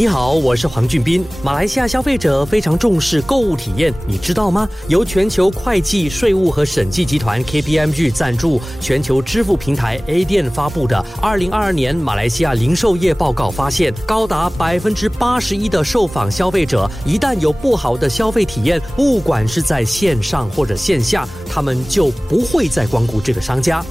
你好，我是黄俊斌。马来西亚消费者非常重视购物体验，你知道吗？由全球会计、税务和审计集团 KPMG 赞助，全球支付平台 A 店发布的二零二二年马来西亚零售业报告发现，高达百分之八十一的受访消费者一旦有不好的消费体验，不管是在线上或者线下，他们就不会再光顾这个商家。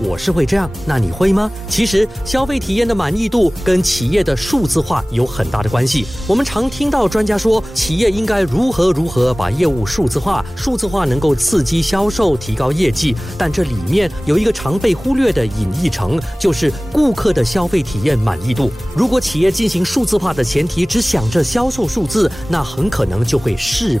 我是会这样，那你会吗？其实，消费体验的满意度跟企业的数字化有很大的关。系我们常听到专家说，企业应该如何如何把业务数字化，数字化能够刺激销售、提高业绩。但这里面有一个常被忽略的隐逸层，就是顾客的消费体验满意度。如果企业进行数字化的前提只想着销售数字，那很可能就会事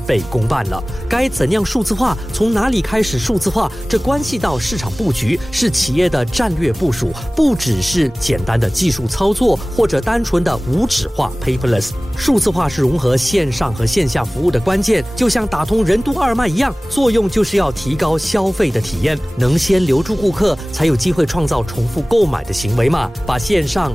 倍功半了。该怎样数字化？从哪里开始数字化？这关系到市场布局，是企业的战略部署，不只是简单的技术操作或者单纯的无纸化 （paperless） 数字化是融合线上和线下服务的关键，就像打通任督二脉一样，作用就是要提高消费的体验，能先留住顾客，才有机会创造重复购买的行为嘛。把线上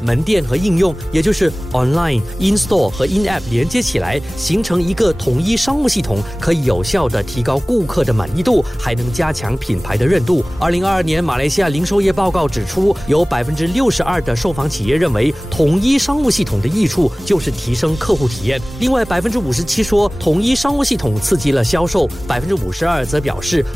门店和应用，也就是 online、in store 和 in app 连接起来，形成一个统一商务系统，可以有效的提高顾客的满意度，还能加强品牌的认度。二零二二年马来西亚零售业报告指出，有百分之六十二的受访企业认为，统一商务系统的益处就是。提升客户体验。另外，百分之五十七说统一商务系统刺激了销售，百分之五十二则表示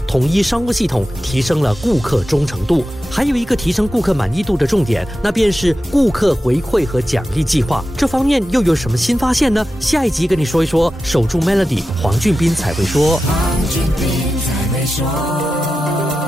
统一商务系统提升了顾客忠诚度。还有一个提升顾客满意度的重点，那便是顾客回馈和奖励计划。这方面又有什么新发现呢？下一集跟你说一说。守住 Melody，黄俊斌才会说。黄俊斌才会说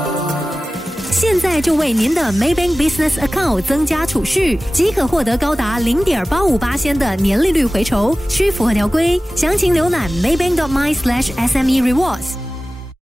就为您的 Maybank Business Account 增加储蓄，即可获得高达零点八五八仙的年利率回酬，需符合条规。详情浏览 maybank.my/sme rewards。